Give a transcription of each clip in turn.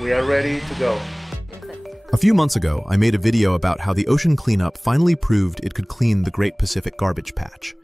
We are ready to go. A few months ago, I made a video about how the ocean cleanup finally proved it could clean the Great Pacific Garbage Patch.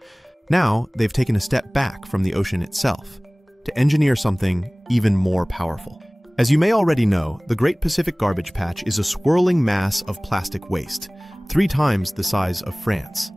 Now, they've taken a step back from the ocean itself to engineer something even more powerful. As you may already know, the Great Pacific Garbage Patch is a swirling mass of plastic waste, three times the size of France.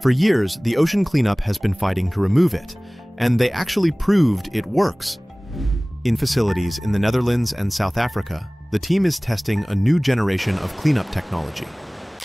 For years, the ocean cleanup has been fighting to remove it, and they actually proved it works. In facilities in the Netherlands and South Africa, the team is testing a new generation of cleanup technology.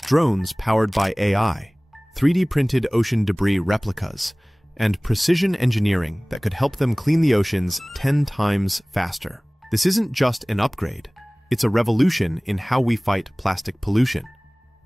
Drones powered by AI, 3D printed ocean debris replicas, and precision engineering that could help them clean the oceans 10 times faster. This isn't just an upgrade, it's a revolution in how we fight plastic pollution.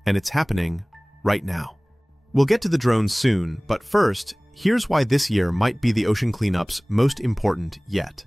And it's happening right now. We'll get to the drones soon, but first, here's why this year might be the ocean cleanup's most important yet.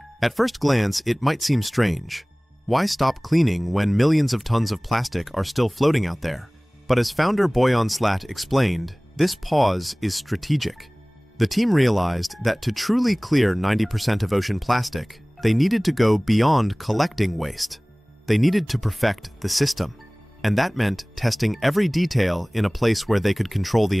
At first glance, it might seem strange. Why stop cleaning when millions of tons of plastic are still floating out there? But as founder Boyan Slat explained, this pause is strategic. The team realized that to truly clear 90% of ocean plastic, they needed to go beyond collecting waste. They needed to perfect the system. And that meant testing every detail in a place where they could control the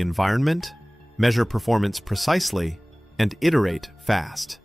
environment, measure performance precisely, and iterate fast.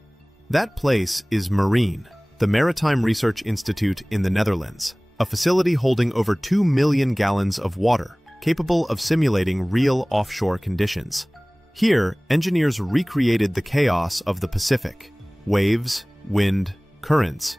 That place is MARIN, the Maritime Research Institute in the Netherlands, a facility holding over 2 million gallons of water, capable of simulating real offshore conditions. Here, engineers recreated the chaos of the Pacific waves, wind, currents,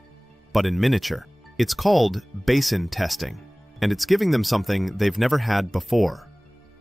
but in miniature. It's called basin testing, and it's giving them something they've never had before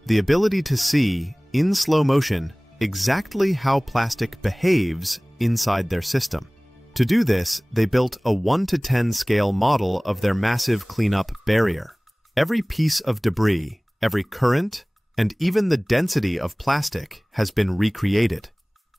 the ability to see, in slow motion, exactly how plastic behaves inside their system. To do this, they built a 1 to 10 scale model of their massive cleanup barrier. Every piece of debris, every current, and even the density of plastic has been recreated.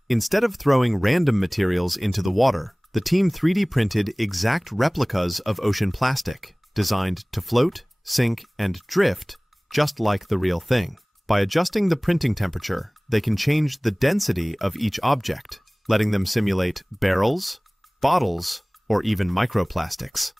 Instead of throwing random materials into the water, the team 3D printed exact replicas of ocean plastic, designed to float, sink, and drift just like the real thing. By adjusting the printing temperature, they can change the density of each object, letting them simulate barrels, bottles, or even microplastics.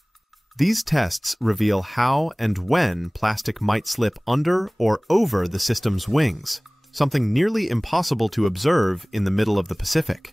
These tests reveal how and when plastic might slip under or over the system's wings, something nearly impossible to observe in the middle of the Pacific.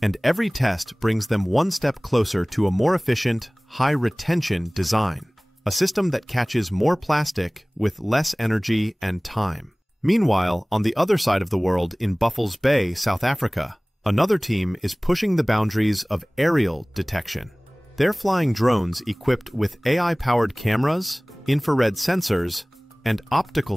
And every test brings them one step closer to a more efficient, high-retention design, a system that catches more plastic with less energy and time. Meanwhile, on the other side of the world in Buffalo Bay, South Africa, Another team is pushing the boundaries of aerial detection. They're flying drones equipped with AI-powered cameras, infrared sensors, and optical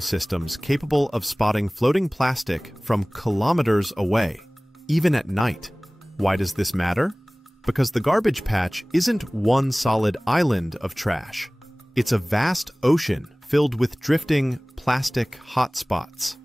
systems capable of spotting floating plastic from kilometers away, even at night. Why does this matter? Because the garbage patch isn't one solid island of trash. It's a vast ocean filled with drifting plastic hotspots.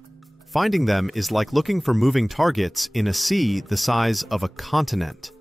Finding them is like looking for moving targets in a sea the size of a continent.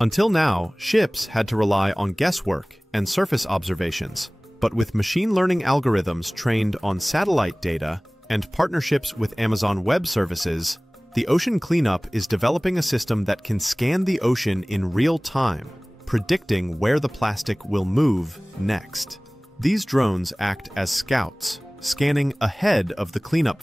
Until now, ships had to rely on guesswork and surface observations, but with machine learning algorithms trained on satellite data and partnerships with Amazon Web Services, the Ocean Cleanup is developing a system that can scan the ocean in real time, predicting where the plastic will move next. These drones act as scouts, scanning ahead of the cleanup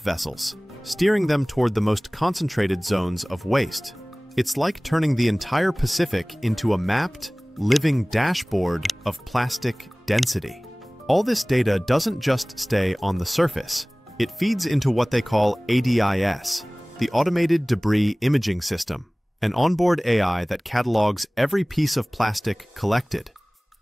vessels, steering them toward the most concentrated zones of waste. It's like turning the entire Pacific into a mapped, living dashboard of plastic density. All this data doesn't just stay on the surface. It feeds into what they call ADIS, the Automated Debris Imaging System, an onboard AI that catalogs every piece of plastic collected.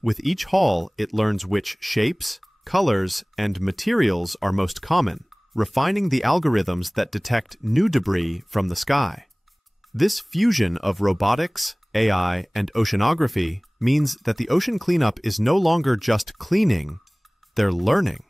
With each haul, it learns which shapes, colors, and materials are most common, refining the algorithms that detect new debris from the sky. This fusion of robotics, AI, and oceanography means that the ocean cleanup is no longer just cleaning, they're learning.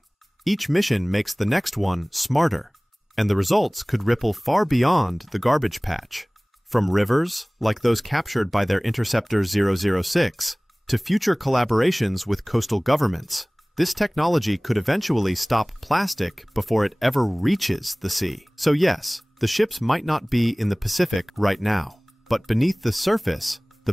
Each mission makes the next one smarter, and the results could ripple far beyond the garbage patch. From rivers, like those captured by their Interceptor 006, to future collaborations with coastal governments, this technology could eventually stop plastic before it ever reaches the sea. So yes, the ships might not be in the Pacific right now, but beneath the surface, the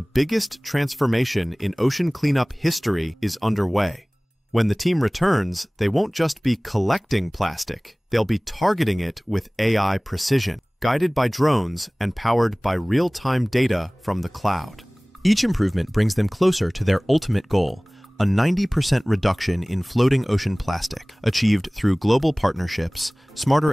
biggest transformation in ocean cleanup history is underway. When the team returns, they won't just be collecting plastic, they'll be targeting it with AI precision, guided by drones and powered by real-time data from the cloud. Each improvement brings them closer to their ultimate goal, a 90% reduction in floating ocean plastic, achieved through global partnerships, smarter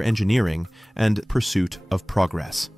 engineering, and pursuit of progress.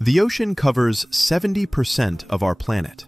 The ocean covers 70% of our planet.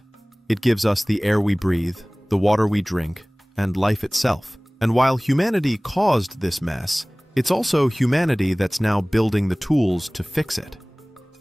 It gives us the air we breathe, the water we drink, and life itself. And while humanity caused this mess, it's also humanity that's now building the tools to fix it.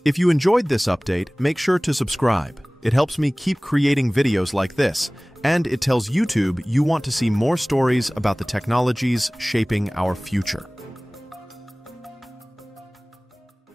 If you enjoyed this update, make sure to subscribe. It helps me keep creating videos like this, and it tells YouTube you want to see more stories about the technologies shaping our future.